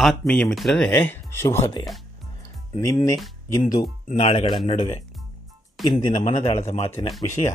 ಆತ್ಮೀಯ ಮಿತ್ರರೇ, ಶುಭೋದಯ. ನಿನ್ನೆ, ಇಂದು, ನಾಳೆಗಳ ನಡುವೆ. ಇಂದಿನ ಮನದಾಳದ ಮಾತಿನ ವಿಷಯ,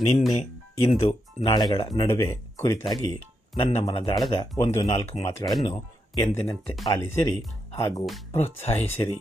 ನಿನ್ನೆ, ಇಂದು, ನಾಳೆಗಳ ನಡುವೆ ಕುರಿತಾಗಿ ನನ್ನ ಮನದಾಳದ ಒಂದು ನಾಲ್ಕು ಮಾತುಗಳನ್ನು ಎಂದಿನಂತೆ ಆಲಿಸಿರಿ ಹಾಗೂ ಪ್ರೋತ್ಸಾಹಿಸಿರಿ.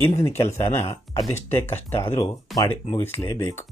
ಇಂದಿನ ಕೆಲಸನ ಅದೆಷ್ಟೇ ಕಷ್ಟ ಆದರೂ ಮಾಡಿ ಮುಗಿಸಲೇಬೇಕು.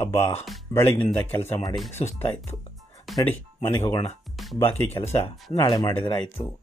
ಅಬ್ಬಾ, ಬೆಳಗಿನಿಂದ ಕೆಲಸ ಮಾಡಿ ಸುಸ್ತಾಯಿತು. ನಡಿ, ಮನೆಗೆ ಹೋಗೋಣ. ಬಾಕಿ ಕೆಲಸ ನಾಳೆ ಮಾಡಿದರಾಯಿತು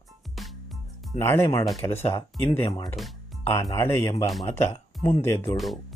ನಾಳೆ ಮಾಡೋ ಕೆಲಸ ಹಿಂದೆ ಮಾಡು. ಆ ನಾಳೆ ಎಂಬ ಮಾತ ಮುಂದೆ ದೂಡು.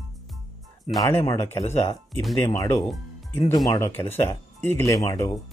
ನಾಳೆ ಮಾಡೋ ಕೆಲಸ ಹಿಂದೆ ಮಾಡು. ಇಂದು ಮಾಡೋ ಕೆಲಸ ಈಗಲೇ ಮಾಡು.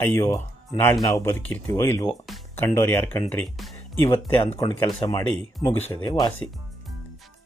ಅಯ್ಯೋ, ನಾಳೆ ನಾವು ಬದುಕಿರ್ತೀವೋ ಇಲ್ವೋ? ಕಂಡೋರು ಯಾರು ಕಂಡ್ರಿ? ಇವತ್ತೇ ಅಂದ್ಕೊಂಡು ಕೆಲಸ ಮಾಡಿ ಮುಗಿಸೋದೆ ವಾಸಿ.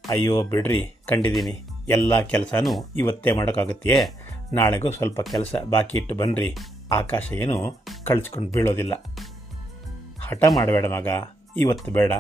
ಅಯ್ಯೋ, ಬಿಡ್ರಿ, ಕಂಡಿದ್ದೀನಿ. ಎಲ್ಲ ಕೆಲಸನೂ ಇವತ್ತೇ ಮಾಡೋಕ್ಕಾಗುತ್ತೆಯೇ? ನಾಳೆಗೂ ಸ್ವಲ್ಪ ಕೆಲಸ ಬಾಕಿ ಇಟ್ಟು ಬನ್ನಿರಿ ಆಕಾಶ ಏನು ಕಳಿಸ್ಕೊಂಡು ಬೀಳೋದಿಲ್ಲ. ಹಠ ಮಾಡಬೇಡ ಮಗ, ಇವತ್ತು ಬೇಡ,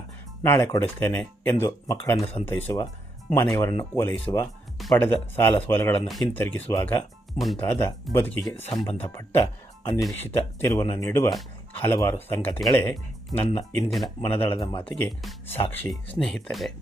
ನಾಳೆ ಕೊಡಿಸ್ತೇನೆ ಎಂದು ಮಕ್ಕಳನ್ನು ಸಂತೈಸುವ, ಮನೆಯವರನ್ನು ಓಲೈಸುವ ಪಡೆದ ಸಾಲ ಸೋಲಗಳನ್ನು ಹಿಂತಿರುಗಿಸುವಾಗ ಮುಂತಾದ ಬದುಕಿಗೆ ಸಂಬಂಧಪಟ್ಟ ಅನಿರೀಕ್ಷಿತ ತಿರುವನ್ನು ನೀಡುವ ಹಲವಾರು ಸಂಗತಿಗಳೇ ನನ್ನ ಇಂದಿನ ಮನದಳದ ಮಾತಿಗೆ ಸಾಕ್ಷಿ ಸ್ನೇಹಿತರೆ.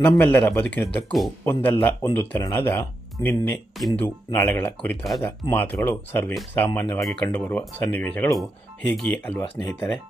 ನಮ್ಮೆಲ್ಲರ ಬದುಕಿನುದ್ದಕ್ಕೂ ಒಂದಲ್ಲ ಒಂದು ತೆರನಾದ ನಿನ್ನೆ ಇಂದು ನಾಳೆಗಳ ಕುರಿತಾದ ಮಾತುಗಳು ಸರ್ವೇ ಸಾಮಾನ್ಯವಾಗಿ ಕಂಡುಬರುವ ಸನ್ನಿವೇಶಗಳು ಹೀಗೆಯೇ ಅಲ್ವಾ ಸ್ನೇಹಿತರೆ?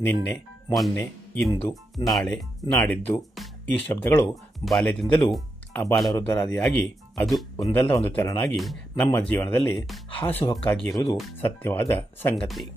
ನಿನ್ನೆ, ಮೊನ್ನೆ, ಇಂದು, ನಾಳೆ, ನಾಡಿದ್ದು ಈ ಶಬ್ದಗಳು ಬಾಲ್ಯದಿಂದಲೂ ಅಬಾಲವೃದ್ಧರಾದಿಯಾಗಿ ಅದು ಒಂದಲ್ಲ ಒಂದು ತೆರನಾಗಿ ನಮ್ಮ ಜೀವನದಲ್ಲಿ ಹಾಸುಹೊಕ್ಕಾಗಿ ಇರುವುದು ಸತ್ಯವಾದ ಸಂಗತಿ.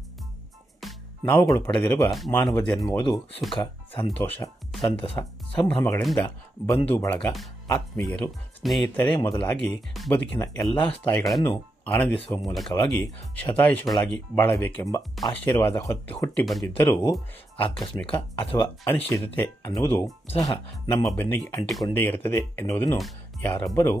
ನಾವುಗಳು ಪಡೆದಿರುವ ಮಾನವ ಜನ್ಮವುದು ಸುಖ, ಸಂತೋಷ, ಸಂತಸ, ಸಂಭ್ರಮಗಳಿಂದ ಬಂಧು ಬಳಗ, ಆತ್ಮೀಯರು, ಸ್ನೇಹಿತರೇ ಮೊದಲಾಗಿ ಬದುಕಿನ ಎಲ್ಲ ಸ್ಥಾಯಿಗಳನ್ನು ಆನಂದಿಸುವ ಮೂಲಕವಾಗಿ ಶತಾಯುಷಗಳಾಗಿ ಬಾಳಬೇಕೆಂಬ ಆಶೀರ್ವಾದ ಹೊತ್ತು ಹುಟ್ಟಿ ಬಂದಿದ್ದರೂ ಆಕಸ್ಮಿಕ ಅಥವಾ ಅನಿಶ್ಚಿತತೆ ಅನ್ನುವುದು ಸಹ ನಮ್ಮ ಬೆನ್ನಿಗೆ ಅಂಟಿಕೊಂಡೇ ಇರುತ್ತದೆ ಎನ್ನುವುದನ್ನು ಯಾರೊಬ್ಬರೂ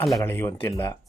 ಅಲ್ಲಗಳೆಯುವಂತಿಲ್ಲ.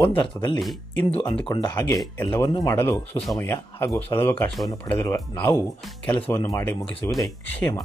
ಒಂದರ್ಥದಲ್ಲಿ ಇಂದು ಅಂದುಕೊಂಡ ಹಾಗೆ ಎಲ್ಲವನ್ನೂ ಮಾಡಲು ಸುಸಮಯ ಹಾಗೂ ಸದವಕಾಶವನ್ನು ಪಡೆದಿರುವ ನಾವು ಕೆಲಸವನ್ನು ಮಾಡಿ ಮುಗಿಸುವುದೇ ಕ್ಷೇಮ.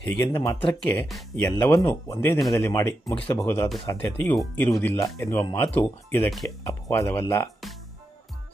ಹೀಗೆಂದ ಮಾತ್ರಕ್ಕೆ ಎಲ್ಲವನ್ನೂ ಒಂದೇ ದಿನದಲ್ಲಿ ಮಾಡಿ ಮುಗಿಸಬಹುದಾದ ಸಾಧ್ಯತೆಯೂ ಇರುವುದಿಲ್ಲ ಎನ್ನುವ ಮಾತು ಇದಕ್ಕೆ ಅಪವಾದವಲ್ಲ.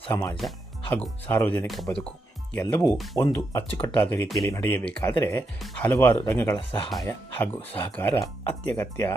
ಸಮಾಜ ಹಾಗೂ ಸಾರ್ವಜನಿಕ ಬದುಕು ಎಲ್ಲವೂ ಒಂದು ಅಚ್ಚುಕಟ್ಟಾದ ರೀತಿಯಲ್ಲಿ ನಡೆಯಬೇಕಾದರೆ ಹಲವಾರು ರಂಗಗಳ ಸಹಾಯ ಹಾಗೂ ಸಹಕಾರ ಅತ್ಯಗತ್ಯ.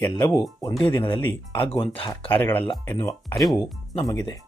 ಎಲ್ಲವೂ ಒಂದೇ ದಿನದಲ್ಲಿ ಆಗುವಂತಹ ಕಾರ್ಯಗಳಲ್ಲ ಎನ್ನುವ ಅರಿವು ನಮಗಿದೆ.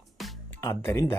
ಆದ್ದರಿಂದ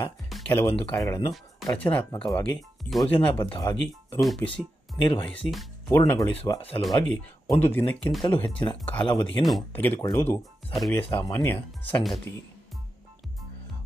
ಕೆಲವೊಂದು ಕಾರ್ಯಗಳನ್ನು ರಚನಾತ್ಮಕವಾಗಿ, ಯೋಜನಾಬದ್ಧವಾಗಿ ರೂಪಿಸಿ, ನಿರ್ವಹಿಸಿ, ಪೂರ್ಣಗೊಳಿಸುವ ಸಲುವಾಗಿ ಒಂದು ದಿನಕ್ಕಿಂತಲೂ ಹೆಚ್ಚಿನ ಕಾಲಾವಧಿಯನ್ನು ತೆಗೆದುಕೊಳ್ಳುವುದು ಸರ್ವೇ ಸಾಮಾನ್ಯ ಸಂಗತಿ.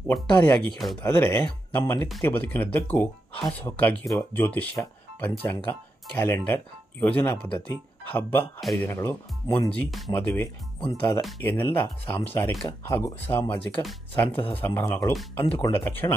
ಒಟ್ಟಾರೆಯಾಗಿ ಹೇಳುವುದಾದರೆ, ನಮ್ಮ ನಿತ್ಯ ಬದುಕಿನದ್ದಕ್ಕೂ ಹಾಸುಹೊಕ್ಕಾಗಿರುವ ಜ್ಯೋತಿಷ್ಯ, ಪಂಚಾಂಗ, ಕ್ಯಾಲೆಂಡರ್, ಯೋಜನಾ ಪದ್ಧತಿ ಹಬ್ಬ, ಹರಿದಿನಗಳು, ಮುಂಜಿ, ಮದುವೆ ಮುಂತಾದ ಏನೆಲ್ಲ ಸಾಂಸಾರಿಕ ಹಾಗೂ ಸಾಮಾಜಿಕ ಸಂತಸ ಸಂಭ್ರಮಗಳು ಅಂದುಕೊಂಡ ತಕ್ಷಣ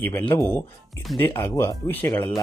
ಇವೆಲ್ಲವೂ ಹಿಂದೆ ಆಗುವ ವಿಷಯಗಳಲ್ಲ.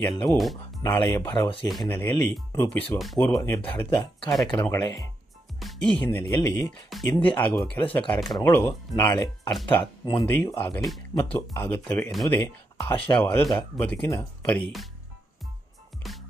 ಎಲ್ಲವೂ ನಾಳೆಯ ಭರವಸೆಯ ಹಿನ್ನೆಲೆಯಲ್ಲಿ ರೂಪಿಸುವ ಪೂರ್ವ ನಿರ್ಧಾರಿತ ಕಾರ್ಯಕ್ರಮಗಳೇ. ಈ ಹಿನ್ನೆಲೆಯಲ್ಲಿ ಹಿಂದೆ ಆಗುವ ಕೆಲಸ ಕಾರ್ಯಕ್ರಮಗಳು ನಾಳೆ ಅರ್ಥಾತ್ ಮುಂದೆಯೂ ಆಗಲಿ ಮತ್ತು ಆಗುತ್ತವೆ ಎನ್ನುವುದೇ ಆಶಾವಾದದ ಬದುಕಿನ ಪರಿ.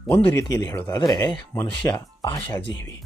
ಒಂದು ರೀತಿಯಲ್ಲಿ ಹೇಳೋದಾದರೆ ಮನುಷ್ಯ ಆಶಾಜೀವಿ.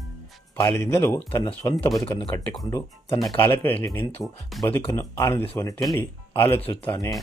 ಬಾಲ್ಯದಿಂದಲೂ ತನ್ನ ಸ್ವಂತ ಬದುಕನ್ನು ಕಟ್ಟಿಕೊಂಡು, ತನ್ನ ಕಾಲಪೆಯಲ್ಲಿ ನಿಂತು ಬದುಕನ್ನು ಆನಂದಿಸುವ ನಿಟ್ಟಿನಲ್ಲಿ ಆಲೋಚಿಸುತ್ತಾನೆ.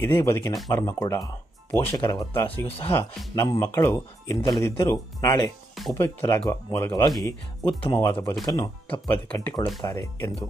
ಇದೇ ಬದುಕಿನ ಮರ್ಮ ಕೂಡ. ಪೋಷಕರ ಒತ್ತಾಸೆಯೂ ಸಹ ನಮ್ಮ ಮಕ್ಕಳು ಇಂದಲ್ಲದಿದ್ದರೂ ನಾಳೆ ಉಪಯುಕ್ತರಾಗುವ ಮೂಲಕವಾಗಿ ಉತ್ತಮವಾದ ಬದುಕನ್ನು ತಪ್ಪದೆ ಕಟ್ಟಿಕೊಳ್ಳುತ್ತಾರೆ ಎಂದು.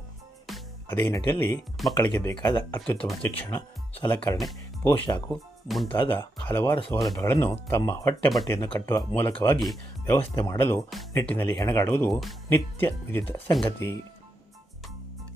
ಅದೇ ನಿಟ್ಟಿನಲ್ಲಿ ಮಕ್ಕಳಿಗೆ ಬೇಕಾದ ಅತ್ಯುತ್ತಮ ಶಿಕ್ಷಣ, ಸಲಕರಣೆ, ಪೋಷಾಕು ಮುಂತಾದ ಹಲವಾರು ಸೌಲಭ್ಯಗಳನ್ನು ತಮ್ಮ ಹೊಟ್ಟೆ ಬಟ್ಟೆಯನ್ನು ಕಟ್ಟುವ ಮೂಲಕವಾಗಿ ವ್ಯವಸ್ಥೆ ಮಾಡಲು ನಿಟ್ಟಿನಲ್ಲಿ ಹೆಣಗಾಡುವುದು ನಿತ್ಯ ವಿಧಿತ ಸಂಗತಿ.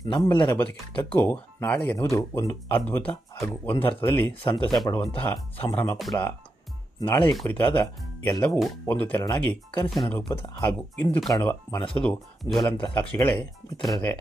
ನಮ್ಮೆಲ್ಲರ ಬದುಕಿದ್ದಕ್ಕೂ ನಾಳೆ ಎನ್ನುವುದು ಒಂದು ಅದ್ಭುತ ಹಾಗೂ ಒಂದರ್ಥದಲ್ಲಿ ಸಂತಸ ಪಡುವಂತಹ ಸಂಭ್ರಮ ಕೂಡ. ನಾಳೆಯ ಕುರಿತಾದ ಎಲ್ಲವೂ ಒಂದು ತೆರನಾಗಿ ಕನಸಿನ ರೂಪದ ಹಾಗೂ ಇಂದು ಕಾಣುವ ಮನಸ್ಸದು ಜ್ವಲಂತ ಸಾಕ್ಷಿಗಳೇ ಮಿತ್ರರೇ.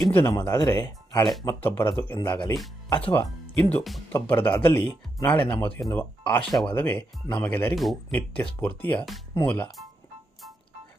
ಇಂದು ನಮ್ಮದಾದರೆ ನಾಳೆ ಮತ್ತೊಬ್ಬರದು ಎಂದಾಗಲಿ ಅಥವಾ ಇಂದು ಮತ್ತೊಬ್ಬರದಾದಲ್ಲಿ ನಾಳೆ ನಮ್ಮದು ಎನ್ನುವ ಆಶಾವಾದವೇ ನಮಗೆಲ್ಲರಿಗೂ ನಿತ್ಯ ಸ್ಫೂರ್ತಿಯ ಮೂಲ.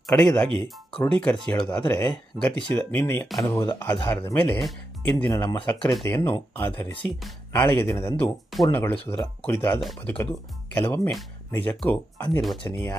ಕಡೆಯದಾಗಿ ಕ್ರೋಢೀಕರಿಸಿ ಹೇಳುವುದಾದರೆ, ಗತಿಸಿದ ನಿನ್ನೆಯ ಅನುಭವದ ಆಧಾರದ ಮೇಲೆ ಇಂದಿನ ನಮ್ಮ ಸಕ್ರಿಯತೆಯನ್ನು ಆಧರಿಸಿ ನಾಳೆಯ ದಿನದಂದು ಪೂರ್ಣಗೊಳಿಸುವುದರ ಕುರಿತಾದ ಬದುಕದು ಕೆಲವೊಮ್ಮೆ ನಿಜಕ್ಕೂ ಅನಿರ್ವಚನೀಯ.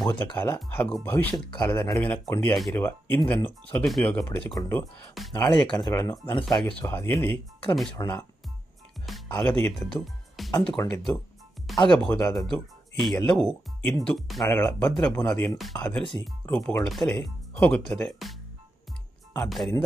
ಭೂತಕಾಲ ಹಾಗೂ ಭವಿಷ್ಯದ ಕಾಲದ ನಡುವಿನ ಕೊಂಡಿಯಾಗಿರುವ ಇಂದನ್ನು ಸದುಪಯೋಗಪಡಿಸಿಕೊಂಡು ನಾಳೆಯ ಕನಸುಗಳನ್ನು ನನಸಾಗಿಸುವ ಹಾದಿಯಲ್ಲಿ ಕ್ರಮಿಸೋಣ. ಆಗದೇ ಇದ್ದದ್ದು ಅಂದುಕೊಂಡಿದ್ದು, ಆಗಬಹುದಾದದ್ದು, ಈ ಎಲ್ಲವೂ ಇಂದು ನಾಳೆಗಳ ಭದ್ರ ಬುನಾದಿಯನ್ನು ಆಧರಿಸಿ ರೂಪುಗೊಳ್ಳುತ್ತಲೇ ಹೋಗುತ್ತದೆ. ಆದ್ದರಿಂದ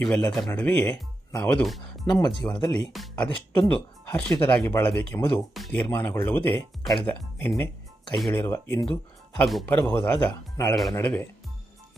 ಇವೆಲ್ಲದರ ನಡುವೆಯೇ ನಾವದು ನಮ್ಮ ಜೀವನದಲ್ಲಿ ಅದೆಷ್ಟೊಂದು ಹರ್ಷಿತರಾಗಿ ಬಾಳಬೇಕೆಂಬುದು ತೀರ್ಮಾನಗೊಳ್ಳುವುದೇ ಕಳೆದ ನಿನ್ನೆ ಕೈಗಳಿರುವ ಇಂದು ಹಾಗೂ ಬರಬಹುದಾದ ನಾಳೆಗಳ ನಡುವೆ.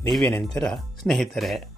ನೀವೇನೆಂತರ ಸ್ನೇಹಿತರೆ?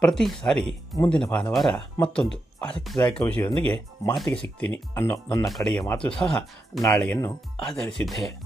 ಪ್ರತಿ ಸಾರಿ ಮುಂದಿನ ಭಾನುವಾರ ಮತ್ತೊಂದು ಆಸಕ್ತಿದಾಯಕ ವಿಷಯದೊಂದಿಗೆ ಮಾತಿಗೆ ಸಿಗ್ತೀನಿ ಅನ್ನೋ ನನ್ನ ಕಡೆಯ ಮಾತು ಸಹ ನಾಳೆಯನ್ನು ಆಧರಿಸಿದ್ದೆ.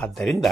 ಆದ್ದರಿಂದ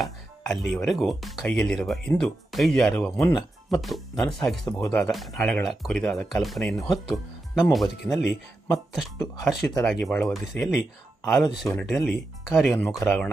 ಅಲ್ಲಿಯವರೆಗೂ ಕೈಯಲ್ಲಿರುವ ಇಂದು, ಕೈಜಾರುವ ಮುನ್ನ ಮತ್ತು ನನಸಾಗಿಸಬಹುದಾದ ನಾಳೆಗಳ ಕುರಿತಾದ ಕಲ್ಪನೆಯನ್ನು ಹೊತ್ತು ನಮ್ಮ ಬದುಕಿನಲ್ಲಿ ಮತ್ತಷ್ಟು ಹರ್ಷಿತರಾಗಿ ಬಾಳುವ ದಿಸೆಯಲ್ಲಿ ಆಲೋಚಿಸುವ ನಿಟ್ಟಿನಲ್ಲಿ ಕಾರ್ಯೋನ್ಮುಖರಾಗೋಣ.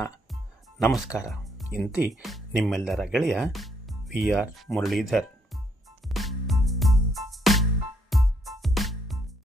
ನಮಸ್ಕಾರ. ಇಂತಿ ನಿಮ್ಮೆಲ್ಲರ ಗೆಳೆಯ ವಿ ಆರ್ ಮುರಳೀಧರ್.